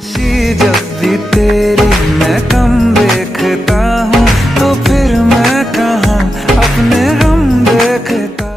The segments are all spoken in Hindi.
खुशी जब भी तेरी मैं कम देखता हूँ तो फिर मैं कहाँ अपने गम देखता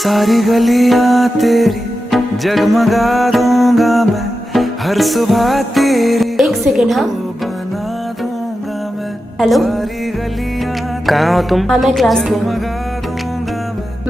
सारी गलियाँ तेरी जगमगा दूँगा मैं, हर सुबह तेरी एक सेकेंड हाँ। हेलो कहाँ हो तुम? हाँ मैं क्लास में हूँ।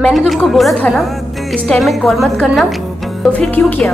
मैंने तुमको बोला था ना इस टाइम में कॉल मत करना तो फिर क्यों किया?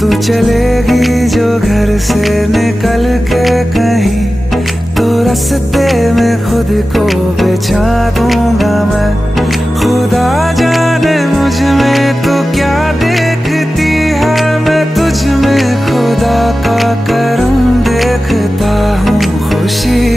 तू चलेगी जो घर से निकल के कहीं तो रस्ते में खुद को बिछा दूँगा मैं।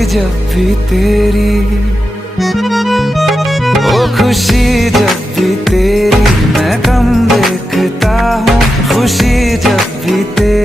जब भी तेरी, ओ खुशी जब भी तेरी, मैं कम देखता हूँ। खुशी जब भी तेरी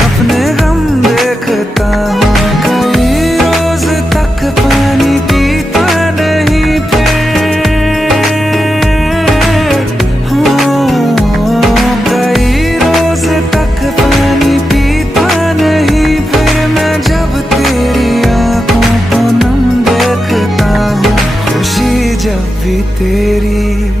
तेरी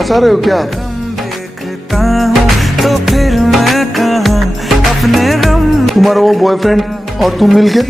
हंसा रहे हो क्या? तो फिर मैं कहा अपने तुम्हारा वो बॉयफ्रेंड और तुम मिलके?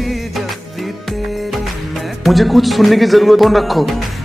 मुझे कुछ सुनने की ज़रूरत कौन रखो?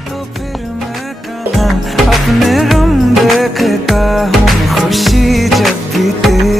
तो फिर मैं कहा अपने गम देखता हूँ, खुशी जब भी तेरी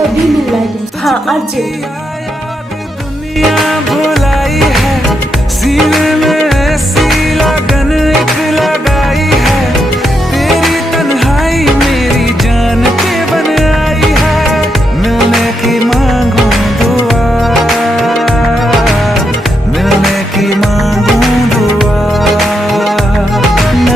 के अभी है अर्जेंट दुनिया भुलाई है सीने में